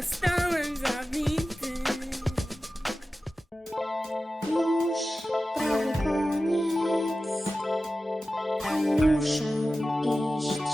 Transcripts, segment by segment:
Zostałem zabity. Już prawie koniec. Muszę iść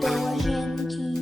do łazienki.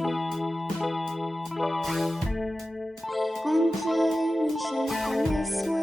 Kończy mi się pomysły.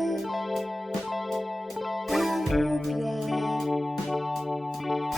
Ja lubię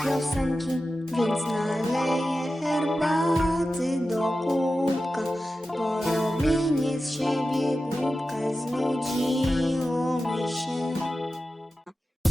piosenki, więc naleję herbaty do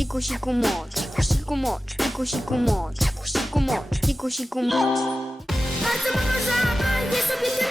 Siku, siku, mocz, siku, mocz, siku, siku, mocz, siku, mocz, siku, siku, mocz. Bardzo sobie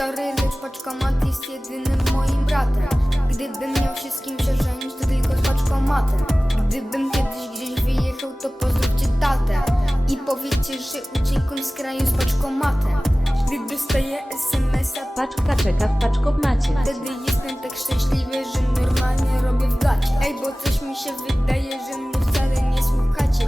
Sorry, lecz paczkomat jest jedynym moim bratem. Gdybym miał się z kim przeżenić, to tylko z paczkomatem. Gdybym kiedyś gdzieś wyjechał, to pozdrówcie tatę. I powiedzcie, że uciekłem z kraju z paczkomatem. Gdy dostaję SMS-a, Paczka czeka w paczkomacie. wtedy jestem tak szczęśliwy, że normalnie robię w gacie. Ej, bo coś mi się wydaje, że mnie wcale nie słuchacie.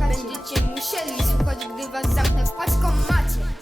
Będziecie musieli słuchać, gdy was zamknę w paczkomacie